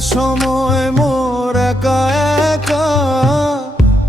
সময় মোর একা একা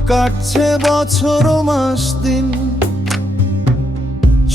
কাটছে বছর মাস দিন।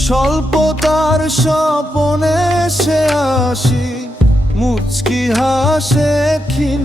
স্বল্পতার স্বপনে সে আসি, মুচকি হাসে ক্ষীণ।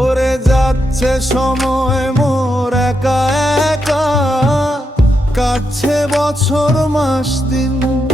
ওরে যাচ্ছে সময় মোর একা একা কাটছে বছর মাস দিন।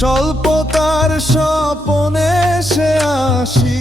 স্বল্পতার স্বপনে সে আসি,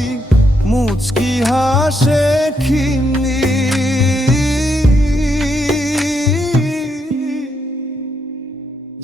মুচকি হাসে খিন্নি।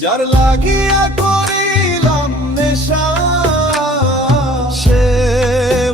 যার লাগিয়া করিলাম নেশা, সে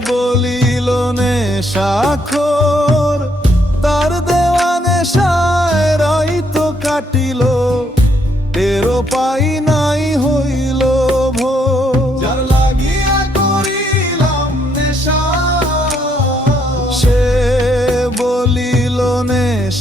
বলিল নেশাখোর তার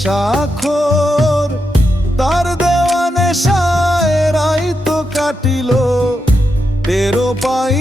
নেশাখোর তার দেওয়া নেশায় রাইতো কাটিল। তেরো পাই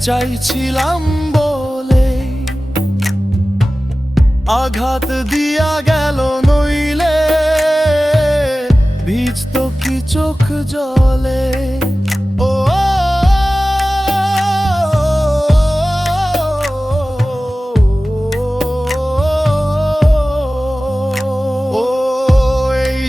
চাইছিলাম বলে আঘাত দিয়া গেল নইলে ভিজত কি চোখ জলে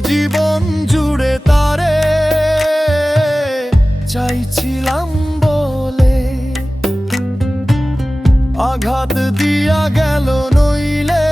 জীবন জুড়ে চাইছিলাম দিয়া গেল নইলে,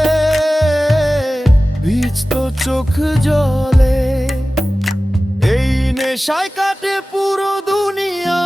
ভিজত চোখ জলে। এই নেশায় কাটে পুরো দুনিয়া,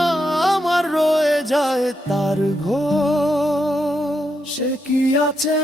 আমার রয়ে যায় তার ঘর সে কি আছে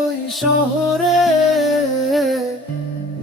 ওই শহরে?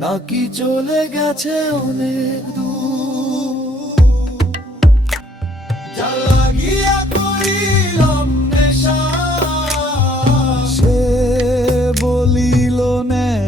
নাকি চলে গেছে অনেক দূর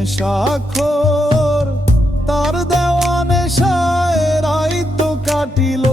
নেশাখোর তার দেওয়া নেশায় রাইতো কাটিল।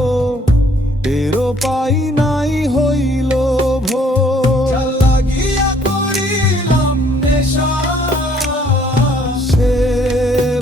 টেরো পাই নাই হইল ভোর। লাগিয়া করিলাম নেশা। সে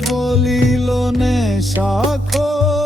বলিল নেশাখোর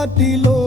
காட்டிலோ